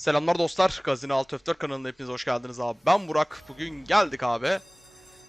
Selamlar dostlar. Gazino Alt Öfter kanalına hepiniz hoş geldiniz abi. Ben Burak. Bugün geldik abi.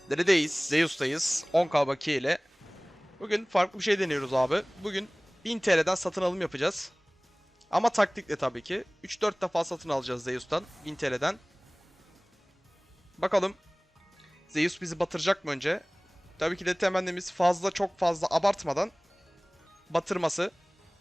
Neredeyiz? Zeus'tayız. 10k bakiye ile. Bugün farklı bir şey deniyoruz abi. Bugün 1000 TL'den satın alım yapacağız. Ama taktikle tabii ki. 3-4 defa satın alacağız Zeus'tan. 1000 TL'den. Bakalım. Zeus bizi batıracak mı önce? Tabii ki de temennimiz fazla çok fazla abartmadan batırması.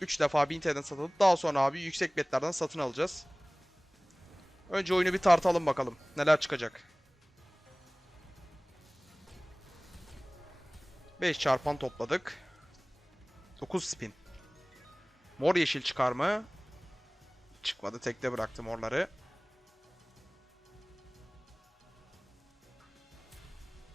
3 defa 1000 TL'den satılıp daha sonra abi yüksek betlerden satın alacağız. Önce oyunu bir tartalım bakalım. Neler çıkacak. 5 çarpan topladık. 9 spin. Mor yeşil çıkar mı? Çıkmadı. Tekte bıraktım morları.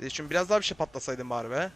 De şimdi biraz daha bir şey patlasaydım bari be.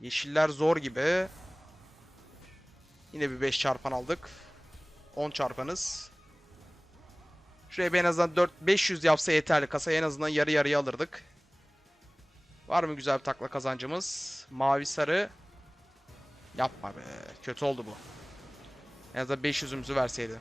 Yeşiller zor gibi. Yine bir 5 çarpan aldık. 10 çarpanız. Şuraya en azından 4 500 yapsa yeterli. Kasayı en azından yarı yarıya alırdık. Var mı güzel bir takla kazancımız? Mavi sarı. Yapma be. Kötü oldu bu. En azından 500'ümüzü verseydi.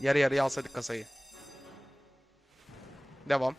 Yarı yarıya alsaydık kasayı. Devam.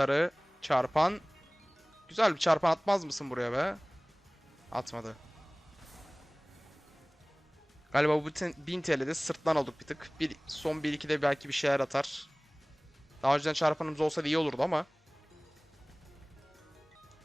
Sarı çarpan. Güzel bir çarpan atmaz mısın buraya be? Atmadı. Galiba bu 1000 TL'de sırtlan olduk bir tık. Bir, son 1-2'de belki bir şeyler atar. Daha önceden çarpanımız olsa iyi olurdu ama.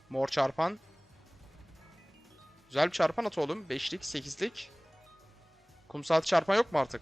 Mor çarpan. Güzel bir çarpan at oğlum. 5'lik, 8'lik. Kum saati çarpan yok mu artık?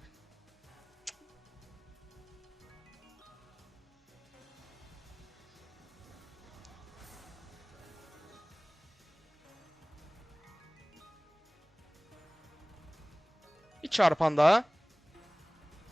Çarpan daha.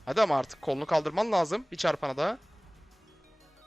Hadi ama artık kolunu kaldırman lazım. Bir çarpana daha.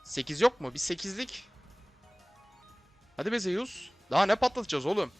8 yok mu? Bir 8'lik. Hadi be Zeus. Daha ne patlatacağız oğlum?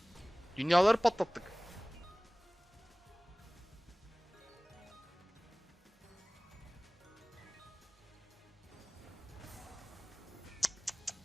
Dünyaları patlattık.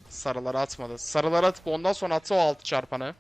Sarıları atmadı. Sarıları atıp ondan sonra atsa o 6 çarpanı.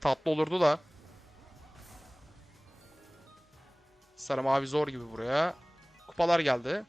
Tatlı olurdu da. Sarı mavi zor gibi buraya. Kupalar geldi.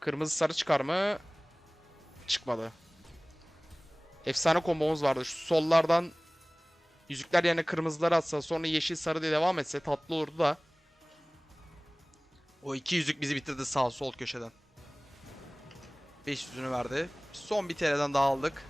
Kırmızı sarı çıkar mı? Çıkmadı. Efsane kombomuz vardı. Şu sollardan yüzükler yerine kırmızıları atsa sonra yeşil sarı diye devam etse tatlı olurdu da. O iki yüzük bizi bitirdi sağ sol köşeden. 500'ünü verdi. Son bir TL'den daha aldık.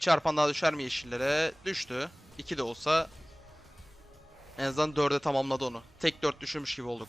Bir çarpan daha düşer mi yeşillere? Düştü. 2 de olsa en azından 4'e tamamladı onu. Tek 4 düşürmüş gibi olduk.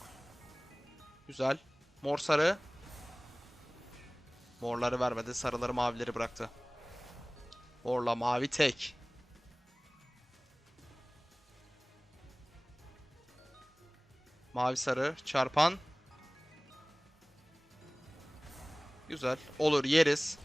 Güzel. Mor sarı. Morları vermedi. Sarıları mavileri bıraktı. Morla mavi tek. Mavi sarı. Çarpan. Güzel. Olur yeriz.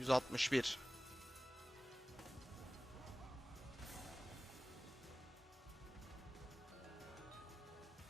161.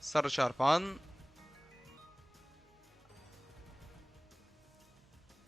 Sarı çarpan.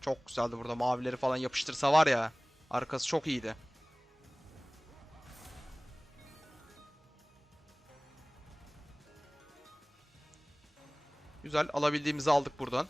Çok güzeldi burada. Mavileri falan yapıştırsa var ya. Arkası çok iyiydi. Güzel. Alabildiğimizi aldık buradan.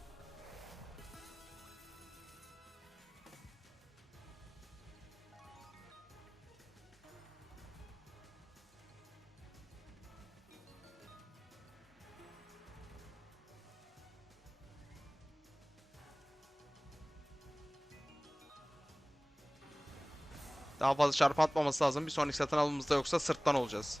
Daha fazla çarpı atmaması lazım. Bir sonraki satın alımımızda yoksa sırttan olacağız.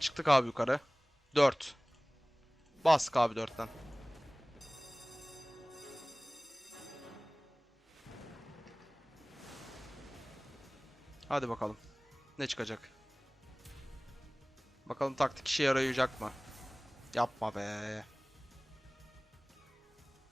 Çıktık abi yukarı. 4. Bastık abi 4'ten. Hadi bakalım. Ne çıkacak? Bakalım taktik işe yarayacak mı? Yapma be.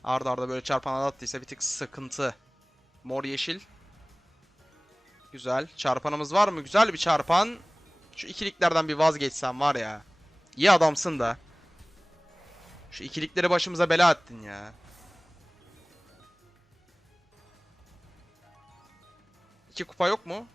Arda arda böyle çarpan attıysa bir tık sıkıntı. Mor yeşil. Güzel. Çarpanımız var mı? Güzel bir çarpan. Şu ikiliklerden bir vazgeçsem var ya. İyi adamsın da. Şu ikilikleri başımıza bela ettin ya. İki kupa yok mu?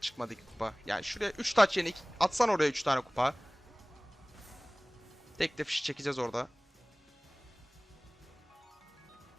Çıkmadı iki kupa. Yani şuraya 3 taç yenik. Atsan oraya 3 tane kupa. Tek de fiş çekeceğiz orada.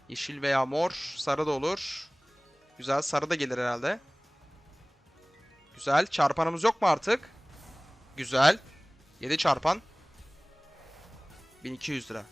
Yeşil veya mor. Sarı da olur. Güzel. Sarı da gelir herhalde. Güzel. Çarpanımız yok mu artık? Güzel. 7 çarpan. 1200 lira.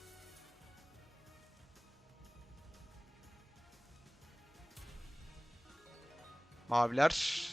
Maviler.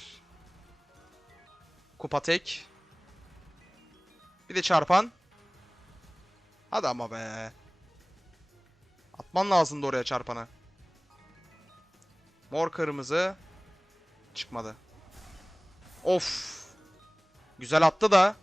Kupa tek. Bir de çarpan. Hadi ama be. Atman lazımdı oraya çarpanı. Mor kırmızı. Çıkmadı. Of. Güzel attı da.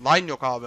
Line yok abi.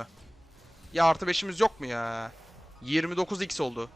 Ya artı 5'imiz yok mu ya? 29x oldu.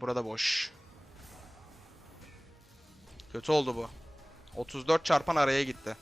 Burada boş. Kötü oldu bu. 34 çarpan araya gitti.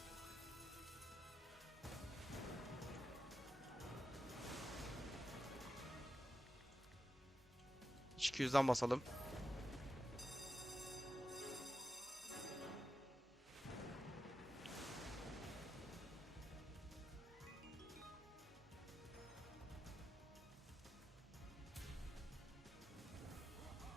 %200'den basalım.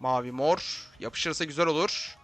Mavi mor. Yapışırsa güzel olur.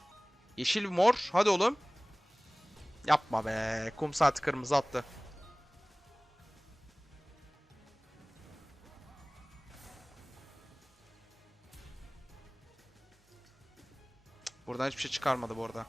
Yeşil mor. Hadi oğlum. Yapma be. Kum saati kırmızı attı. Buradan hiçbir şey çıkarmadı bu arada.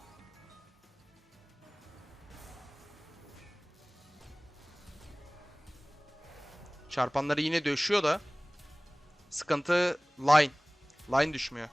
Çarpanları yine döşüyor da. Sıkıntı line. Line düşmüyor.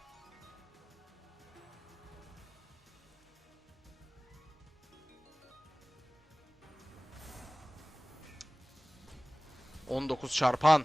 On dokuz çarpan.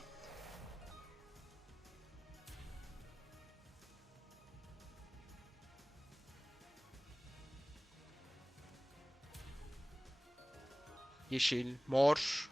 Yeşil, mor.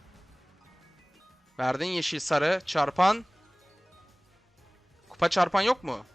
Verdin yeşil, sarı, çarpan. Kupa çarpan yok mu?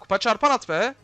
Kupa çarpan at be.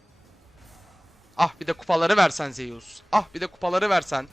Ah bir de kupaları versen Zeus. Ah bir de kupaları versen.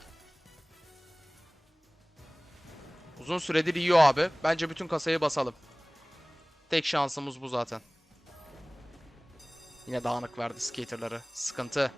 Uzun süredir yiyor abi. Bence bütün kasayı basalım. Tek şansımız bu zaten. Yine dağınık verdi skaterları. Sıkıntı.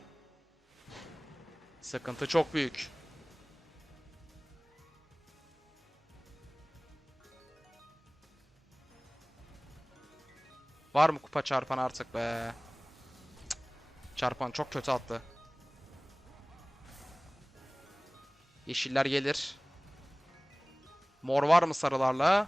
Sıkıntı çok büyük. Var mı kupa çarpan artık be? Çarpan çok kötü attı. Yeşiller gelir. Mor var mı sarılarla?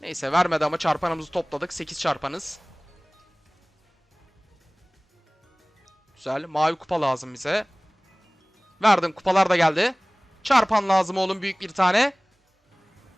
Neyse vermedi ama çarpanımızı topladık. 8 çarpanız. Güzel. Mavi kupa lazım bize. Verdim. Kupalar da geldi. Çarpan lazım oğlum büyük bir tane.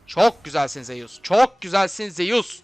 Çok güzelsin Zeus. Çok güzelsin Zeus.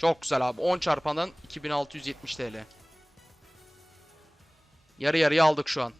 Çok güzel abi. 10 çarpandan 2670 TL. Yarı yarıya aldık şu an.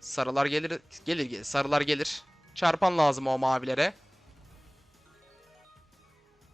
Sarılar gelir. Gelir gelir. Sarılar gelir. Çarpan lazım o mavilere.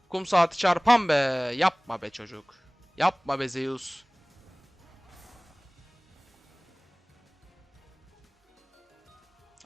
Kum saati çarpan be. Yapma be çocuk. Yapma be Zeus.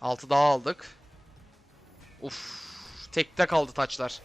Altı daha aldık. Uf. Tekte kaldı taçlar.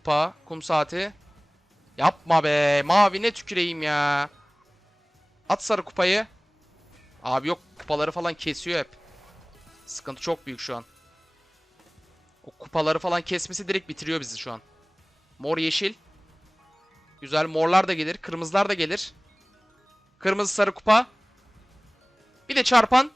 Kupa, kum saati. Yapma be. Mavi ne tüküreyim ya. At sarı kupayı. Abi yok kupaları falan kesiyor hep. Sıkıntı çok büyük şu an. O kupaları falan kesmesi direkt bitiriyor bizi şu an. Mor yeşil. Güzel morlar da gelir. Kırmızılar da gelir. Kırmızı sarı kupa. Bir de çarpan.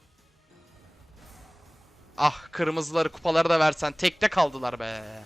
Ah kırmızıları kupaları da versen. Tekte kaldılar be.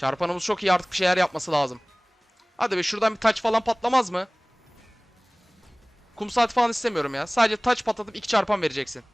Çarpanımız çok iyi artık bir şeyler yapması lazım. Hadi be şuradan bir taç falan patlamaz mı? Kum saati falan istemiyorum ya. Sadece taç patlatıp iki çarpan vereceksin.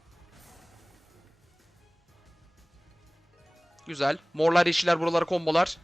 Güzel. Morlar yeşiller buralara kombolar.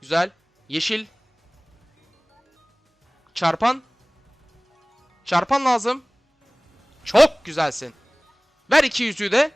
Güzel. Yeşil. Çarpan. Çarpan lazım. Çok güzelsin. Ver iki yüzüğü de.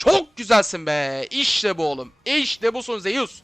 Çok güzelsin be. İşte bu oğlum. İşte busun Zeus.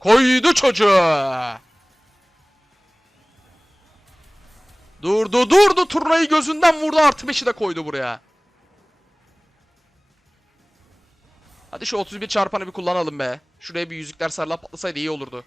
Koydu çocuğu. Durdu durdu turnayı gözünden vurdu artı 5'i de koydu buraya. Hadi şu 31 çarpanı bir kullanalım be. Şuraya bir yüzükler sarıla patlasaydı iyi olurdu.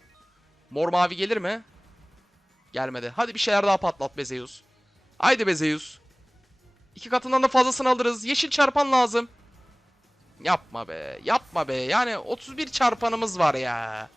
Mor mavi gelir mi? Gelmedi. Hadi bir şeyler daha patlat be Zeus. Haydi be Zeus. İki katından da fazlasını alırız. Yeşil çarpan lazım. Yapma be. Yapma be. Yani 31 çarpanımız var ya.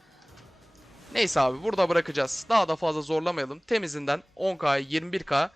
Neyse abi burada bırakacağız. Daha da fazla zorlamayalım. Temizinden 10k 21k.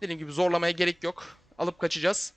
Dediğim gibi zorlamaya gerek yok. Alıp kaçacağız.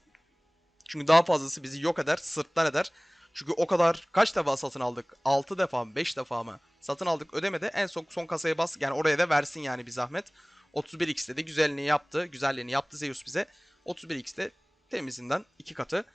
Çünkü daha fazlası bizi yok eder, sırtlan eder. Çünkü o kadar kaç defa satın aldık? 6 defa mı 5 defa mı? Satın aldık ödemedi. En son son kasaya bas. Yani oraya da versin yani bir zahmet. 31x'te de güzelliğini yaptı. Güzelliğini yaptı Zeus bize. 31x'te temizinden 2 katı.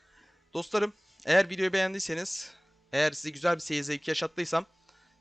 Dostlarım eğer videoyu beğendiyseniz eğer size güzel bir seyir zevki yaşattıysam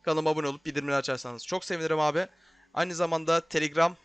kanalıma abone olup bildirimleri açarsanız çok sevinirim abi. Aynı zamanda Telegram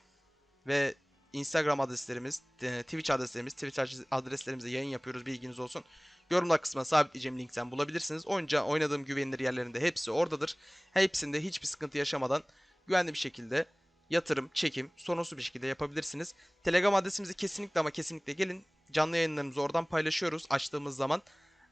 ve Instagram adreslerimiz, e, Twitch adreslerimiz, Twitch adreslerimizde yayın yapıyoruz bilginiz olsun. Yorumlar kısmına sabitleyeceğim linkten bulabilirsiniz. Oyunca oynadığım güvenilir yerlerinde hepsi oradadır. Hepsinde hiçbir sıkıntı yaşamadan güvenli bir şekilde yatırım, çekim, sorunsuz bir şekilde yapabilirsiniz. Telegram adresimize kesinlikle ama kesinlikle gelin. Canlı yayınlarımızı oradan paylaşıyoruz açtığımız zaman.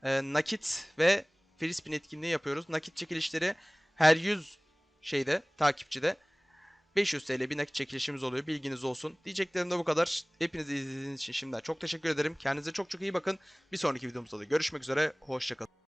Ee, nakit ve free spin etkinliği yapıyoruz. Nakit çekilişleri her 100 şeyde, takipçide 500 TL bir nakit çekilişimiz oluyor. Bilginiz olsun. Diyeceklerim de bu kadar. Hepinizi izlediğiniz için şimdiden çok teşekkür ederim. Kendinize çok çok iyi bakın. Bir sonraki videomuzda da görüşmek üzere. Hoşçakalın.